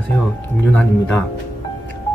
오랜만입니다.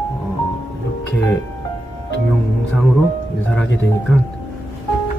어, 이렇게 동영상으로 인사를 하게 되니까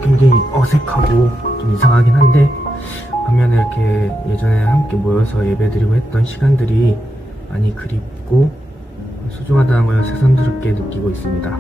굉장히 어색하고 좀 이상하긴 한데 반면에 이렇게 예전에 함께 모여서 예배드리고 했던 시간들이 많이 그립고 소중하다는 걸 새삼스럽게 느끼고 있습니다.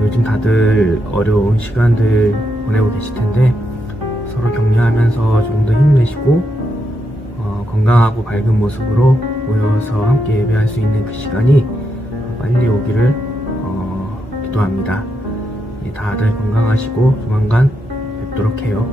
요즘 다들 어려운 시간들 보내고 계실 텐데 서로 격려하면서 좀 더 힘내시고 어, 건강하고 밝은 모습으로 모여서 함께 예배할 수 있는 그 시간이 빨리 오기를 어, 기도합니다. 예, 다들 건강하시고 조만간 뵙도록 해요.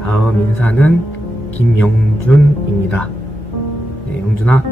다음 인사는 김영준입니다. 네, 영준아,